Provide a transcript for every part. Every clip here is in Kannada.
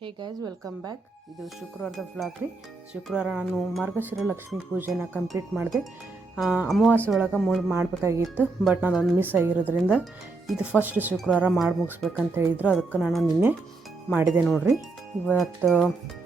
ಹೇ ಗೈಸ್ ವೆಲ್ಕಮ್ ಬ್ಯಾಕ್ ಇದು ಶುಕ್ರವಾರದ ಬ್ಲಾಗ್ ರೀ. ಶುಕ್ರವಾರ ನಾನು ಮಾರ್ಗಶಿರ ಲಕ್ಷ್ಮಿ ಪೂಜೆನ ಕಂಪ್ಲೀಟ್ ಮಾಡಿದೆ. ಅಮಾವಾಸ್ಯೆ ಒಳಗೆ ಮೂಡ್ ಮಾಡಬೇಕಾಗಿತ್ತು ಬಟ್ ನಾನೊಂದು ಮಿಸ್ ಆಗಿರೋದ್ರಿಂದ ಇದು ಫಸ್ಟ್ ಶುಕ್ರವಾರ ಮಾಡಿ ಮುಗಿಸ್ಬೇಕಂತ ಹೇಳಿದ್ರು. ಅದಕ್ಕೆ ನಾನು ನಿನ್ನೆ ಮಾಡಿದೆ ನೋಡ್ರಿ. ಇವತ್ತು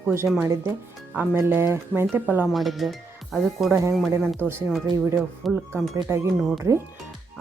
ಪೂಜೆ ಮಾಡಿದ್ದೆ. ಆಮೇಲೆ ಮೆಂತೆ ಪಲಾವ್ ಮಾಡಿದ್ದೆ. ಅದು ಕೂಡ ಹೆಂಗೆ ಮಾಡಿ ನಾನು ತೋರಿಸಿ ನೋಡ್ರಿ. ಈ ವಿಡಿಯೋ ಫುಲ್ ಕಂಪ್ಲೀಟಾಗಿ ನೋಡಿರಿ.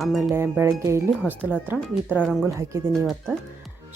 ಆಮೇಲೆ ಬೆಳಗ್ಗೆ ಇಲ್ಲಿ ಹೊಸ್ತಲ ಹತ್ರ ಈ ಥರ ರಂಗೋಲಿ ಹಾಕಿದ್ದೀನಿ ಇವತ್ತು.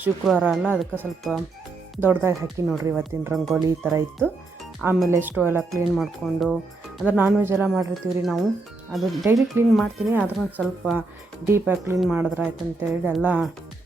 ಶುಕ್ರವಾರ ಅಲ್ಲ, ಅದಕ್ಕೆ ಸ್ವಲ್ಪ ದೊಡ್ಡದಾಗಿ ಹಾಕಿ ನೋಡಿರಿ ಇವತ್ತಿನ ರಂಗೋಲಿ ಈ ಥರ ಇತ್ತು. ಆಮೇಲೆ ಸ್ಟೋ ಎಲ್ಲ ಕ್ಲೀನ್ ಮಾಡಿಕೊಂಡು, ಅಂದರೆ ನಾನ್ ವೆಜ್ ಎಲ್ಲ ಮಾಡಿರ್ತೀವಿ ರೀ ನಾವು. ಅದು ಡೈಲಿ ಕ್ಲೀನ್ ಮಾಡ್ತೀನಿ, ಆದ್ರೆ ಒಂದು ಸ್ವಲ್ಪ ಡೀಪಾಗಿ ಕ್ಲೀನ್ ಮಾಡಿದ್ರೆ ಆಯ್ತು ಅಂತೇಳಿ ಎಲ್ಲ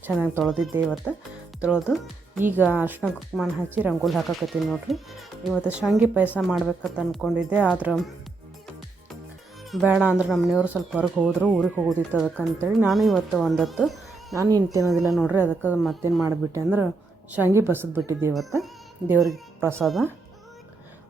ಚೆನ್ನಾಗಿ ತೊಳೆದಿದ್ದೆ ಇವತ್ತು. ತೊಳೆದು ಈಗ ಅರ್ಶಿನ ಕುಕ್ಮಾನ ಹಚ್ಚಿ ರಂಗೋಲಿ ಹಾಕಕತ್ತೀನಿ ನೋಡ್ರಿ. ಇವತ್ತು ಶಾವಿಗೆ ಪಾಯಸ ಮಾಡ್ಬೇಕಂತ ಅಂದ್ಕೊಂಡಿದ್ದೆ ಆದ್ರೆ ಬೇಡ ಅಂದ್ರೆ ನಮ್ಮ ಮನೆಯವರು ಸ್ವಲ್ಪ ಹೊರಗೆ ಹೋದ್ರು, ಊರಿಗೆ ಹೋಗೋದಿತ್ತು ಅದಕ್ಕೆ ಅಂತೇಳಿ ನಾನು ಇವತ್ತು ಒಂದತ್ತು ನಾನು ಇನ್ನು ತಿನ್ನೋದಿಲ್ಲ ನೋಡ್ರಿ, ಅದಕ್ಕೆ ಮತ್ತೇನು ಮಾಡಿಬಿಟ್ಟೆ ಅಂದ್ರೆ ಶಾವಿಗೆ ಬಸದ್ ಬಿಟ್ಟಿದ್ದೆ ಇವತ್ತು. ದೇವ್ರಿಗೆ ಪ್ರಸಾದ.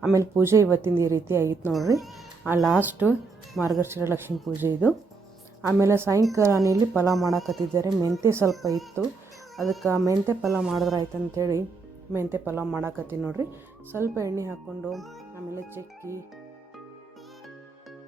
ಆಮೇಲೆ ಪೂಜೆ ಇವತ್ತಿಂದ ಈ ರೀತಿ ಆಗಿತ್ತು ನೋಡ್ರಿ. ಆ ಲಾಸ್ಟು ಮಾರ್ಗಶಿರ ಲಕ್ಷ್ಮೀ ಪೂಜೆ ಇದು. ಆಮೇಲೆ ಸಾಯಂಕಾಲ ಇಲ್ಲಿ ಪಲಾವ್ ಮಾಡಾಕತ್ತಿದ್ದಾರೆ. ಮೆಂತೆ ಸ್ವಲ್ಪ ಇತ್ತು. ಅದಕ್ಕೆ ಮೆಂತೆ ಪಲಾವ್ ಮಾಡಿದ್ರೆ ಆಯ್ತು ಅಂತೇಳಿ ಮೆಂತೆ ಪಲಾವ್ ಮಾಡಾಕತ್ತೀನಿ ನೋಡ್ರಿ. ಸ್ವಲ್ಪ ಎಣ್ಣೆ ಹಾಕ್ಕೊಂಡು, ಆಮೇಲೆ ಚಕ್ಕಿ,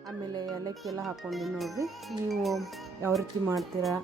ಆಮೇಲೆ ಏಲಕ್ಕಿ ಎಲ್ಲ ಹಾಕ್ಕೊಂಡು ನೋಡ್ರಿ. ನೀವು ಯಾವ ರೀತಿ ಮಾಡ್ತೀರಾ?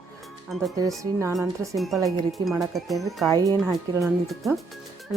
ಅಂತ ತಿಳಿಸ್ರಿ. ನಾನಂತೂ ಸಿಂಪಲಾಗಿ ಈ ರೀತಿ ಮಾಡಕತ್ತೀನಿ ರೀ ಕಾಯಿ ಏನು ಹಾಕಿರೋ ನಾನು ಇದಕ್ಕೆ.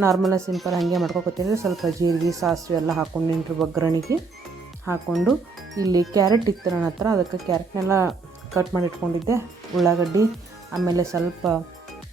ನಾರ್ಮಲಾಗಿ ಸಿಂಪಲ್ ಹಾಗೆ ಮಾಡ್ಕೊತೀನಿ ರೀ ಸ್ವಲ್ಪ ಜೀರಿಗೆ, ಸಾಸಿವೆ ಎಲ್ಲ ಹಾಕ್ಕೊಂಡು ರೀ ಒಗ್ಗರಣೆಗೆ. ಹಾಕ್ಕೊಂಡು ಇಲ್ಲಿ ಕ್ಯಾರೆಟ್ ಇತ್ತು ನನ್ನ ಹತ್ರ, ಅದಕ್ಕೆ ಕ್ಯಾರೆಟ್ನೆಲ್ಲ ಕಟ್ ಮಾಡಿ ಇಟ್ಕೊಂಡಿದ್ದೆ. ಉಳ್ಳಾಗಡ್ಡಿ, ಆಮೇಲೆ ಸ್ವಲ್ಪ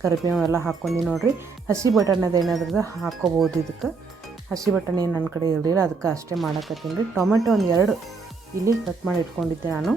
ಕರಿಬೇವು ಎಲ್ಲ ಹಾಕ್ಕೊಂಡು ನೋಡಿರಿ. ಹಸಿ ಬಟಾಣದ ಏನಾದ್ರೂ ಹಾಕ್ಕೋಬೋದು ಇದಕ್ಕೆ. ಹಸಿ ಬಟಾಣಿ ಏನು ನನ್ನ ಕಡೆ ಇರಲಿಲ್ಲ, ಅದಕ್ಕೆ ಅಷ್ಟೇ ಮಾಡಕತ್ತೀನಿ ರೀ. ಟೊಮೆಟೊ ಒಂದು ಎರಡು ಇಲ್ಲಿ ಕಟ್ ಮಾಡಿ ಇಟ್ಕೊಂಡಿದ್ದೆ ನಾನು.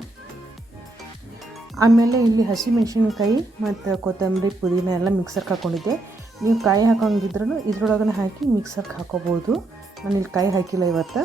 ಆಮೇಲೆ ಇಲ್ಲಿ ಹಸಿ ಮೆಣಸಿನ್ಕಾಯಿ ಮತ್ತು ಕೊತ್ತಂಬರಿ, ಪುದೀನ ಎಲ್ಲ ಮಿಕ್ಸರ್ಗೆ ಹಾಕ್ಕೊಂಡಿದ್ದೆ ನೀವು ಕಾಯಿ ಹಾಕೋಂಗಿದ್ರೂ ಇದ್ರೊಳಗನೆ ಹಾಕಿ ಮಿಕ್ಸರ್ಗೆ ಹಾಕೋಬೋದು. ನಾನು ಇಲ್ಲಿ ಕಾಯಿ ಹಾಕಿಲ್ಲ ಇವತ್ತು.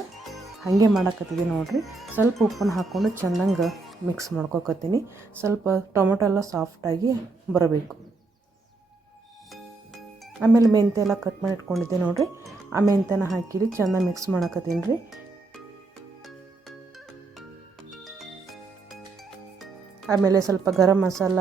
ಹಾಗೆ ಮಾಡಕತ್ತಿದ್ದೆ ನೋಡಿರಿ. ಸ್ವಲ್ಪ ಉಪ್ಪನ್ನು ಹಾಕ್ಕೊಂಡು ಚೆನ್ನಾಗಿ ಮಿಕ್ಸ್ ಮಾಡ್ಕೊಕತ್ತೀನಿ. ಸ್ವಲ್ಪ ಟೊಮೊಟೊ ಎಲ್ಲ ಸಾಫ್ಟಾಗಿ ಬರಬೇಕು. ಆಮೇಲೆ ಮೆಂತೆ ಎಲ್ಲ ಕಟ್ ಮಾಡಿ ಇಟ್ಕೊಂಡಿದ್ದೆ ನೋಡಿರಿ. ಆ ಮೆಂತೆನ ಹಾಕಿರಿ ಚೆನ್ನಾಗಿ ಮಿಕ್ಸ್ ಮಾಡಕತ್ತೀನಿ ರೀ. ಆಮೇಲೆ ಸ್ವಲ್ಪ ಗರಂ ಮಸಾಲ,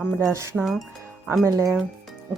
ಆಮೇಲೆ ಅರಿಶಿನ ಆಮೇಲೆ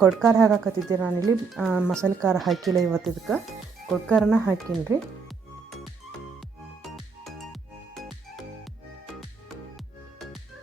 ಗೊಡ್ಕಾರ ಹಾಕಕತ್ತಿದ್ದೆ ನಾನಿಲ್ಲಿ. ಮಸಾಲೆ ಖಾರ ಹಾಕಿಲ್ಲ ಇವತ್ತು ಇದಕ್ಕೆ. ಗೊಡ್ಕಾರನ ಹಾಕೀನಿ ರೀ.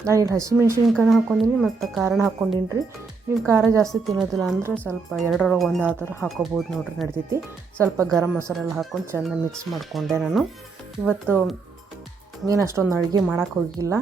ನಾನಿಲ್ಲಿ ಹಸಿಮೆಣ್ಸಿನ್ಕಾಯಿ ಹಾಕ್ಕೊಂಡಿನಿ ಮತ್ತು ಖಾರನ ಹಾಕ್ಕೊಂಡಿನಿ ರೀ. ನೀವು ಖಾರ ಜಾಸ್ತಿ ತಿನ್ನೋದಿಲ್ಲ ಅಂದರೆ ಸ್ವಲ್ಪ ಎರಡರೊಳಗೆ ಒಂದು ಆ ಥರ ಹಾಕೋಬೋದು ನೋಡ್ರಿ ನಡಿತೈತಿ ಸ್ವಲ್ಪ ಗರಂ ಮಸಾಲೆ ಎಲ್ಲ ಹಾಕ್ಕೊಂಡು ಚೆಂದ ಮಿಕ್ಸ್ ಮಾಡಿಕೊಂಡೆ ನಾನು. ಇವತ್ತು ಏನು ಅಷ್ಟೊಂದು ಅಡುಗೆ ಮಾಡೋಕ್ಕೆ ಹೋಗಿಲ್ಲ.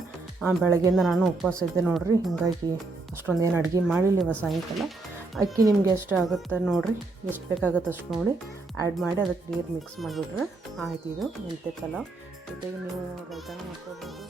ಬೆಳಗ್ಗೆಯಿಂದ ನಾನು ಉಪವಾಸ ಇದ್ದೆ ನೋಡಿರಿ. ಹೀಗಾಗಿ ಅಷ್ಟೊಂದು ಏನು ಅಡುಗೆ ಮಾಡಿಲ್ಲ ಸಾಯಂಕಾಲ. ಅಕ್ಕಿ ನಿಮ್ಗೆ ಎಷ್ಟು ಆಗುತ್ತೆ ನೋಡಿರಿ. ಎಷ್ಟು ಬೇಕಾಗುತ್ತೆ ಅಷ್ಟು ನೋಡಿ ಆ್ಯಡ್ ಮಾಡಿ ಅದಕ್ಕೆ ನೀರು ಮಿಕ್ಸ್ ಮಾಡಿಬಿಟ್ರೆ ಆಯ್ತು ಇದು ಮೆಂತೆ ಪಲಾವ್. ಜೊತೆಗೆ ನೀವು ರೈತ ಮಾಡ್ಕೋಬೋದು.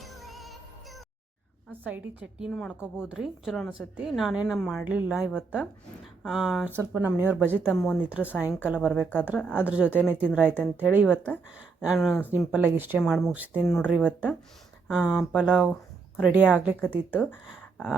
ಸೈಡಿಗೆ ಚಟ್ನಿನೂ ಮಾಡ್ಕೋಬೋದು ರೀ ಚಲೋ ಅನಿಸುತ್ತೆ. ನಾನೇನು ಮಾಡಲಿಲ್ಲ ಇವತ್ತು. ಸ್ವಲ್ಪ ನಮ್ಮ ಮನೆಯವ್ರು ಬಜಿ ತಮ್ಮೊಂದಿದ್ರು ಸಾಯಂಕಾಲ ಬರಬೇಕಾದ್ರೆ. ಅದ್ರ ಜೊತೆನೇ ತಿಂದ್ರೆ ಆಯ್ತು ಅಂಥೇಳಿ ಇವತ್ತು. ನಾನು ಸಿಂಪಲ್ಲಾಗಿ ಇಷ್ಟೇ ಮಾಡಿ ಮುಗಿಸ್ತೀನಿ ನೋಡ್ರಿ ಇವತ್ತು. ಪಲಾವ್ ರೆಡಿ ಆಗ್ಲಿಕ್ಕತ್ತಿತ್ತು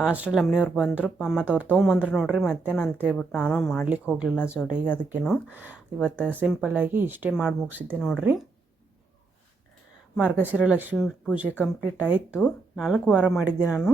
ಅಷ್ಟರಲ್ಲಿ ಅಮ್ಮನಿಯವ್ರು ಮನೆಯವ್ರು ಬಂದರು. ಮತ್ತು ಅವ್ರು ತೊಗೊಂಬಂದ್ರು ಮತ್ತೆ ನಾನು ಅಂತೇಳ್ಬಿಟ್ಟು ನಾನು ಮಾಡ್ಲಿಕ್ಕೆ ಹೋಗಲಿಲ್ಲ ಜೋಡಿಗೆ ಅದಕ್ಕೇನು ಇವತ್ತು ಸಿಂಪಲ್ಲಾಗಿ ಇಷ್ಟೇ ಮಾಡಿ ಮುಗಿಸಿದ್ದೆ ನೋಡಿರಿ. ಮಾರ್ಗಶಿರ ಲಕ್ಷ್ಮಿ ಪೂಜೆ ಕಂಪ್ಲೀಟ್ ಆಯಿತು. ನಾಲ್ಕು ವಾರ ಮಾಡಿದ್ದೆ ನಾನು.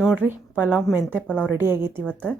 ನೋಡಿರಿ, ಪಲಾವ್ ಮೆಂತೆ ಪಲಾವ್ ರೆಡಿ ಆಗೈತಿ ಇವತ್ತು.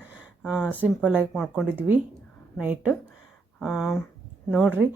ಸಿಂಪಲ್ಲಾಗಿ ಮಾಡ್ಕೊಂಡಿದ್ವಿ ನೈಟು. ನೋಡಿರಿ.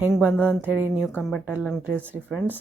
ಹೆಂಗೆ ಬಂದದ ಅಂಥೇಳಿ ನೀವು ಕಮೆಂಟಲ್ಲಿ ನಂಗೆ ತಿಳಿಸ್ರಿ ಫ್ರೆಂಡ್ಸ್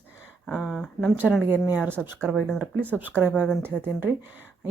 ನಮ್ಮ ಚಾನಲ್ಗೆ ಏನು ಯಾರು ಸಬ್ಸ್ಕ್ರೈಬ್ ಆಗಿಲ್ಲ ಅಂದ್ರೆ ಪ್ಲೀಸ್ ಸಬ್ಸ್ಕ್ರೈಬ್ ಆಗಂತ ಹೇಳ್ತೀನಿ ರೀ.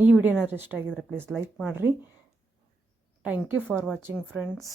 ಈ ವಿಡಿಯೋ ಏನಾದ್ರು ಇಷ್ಟ ಆಗಿದ್ರೆ ಪ್ಲೀಸ್ ಲೈಕ್ ಮಾಡಿರಿ. Thank you for watching friends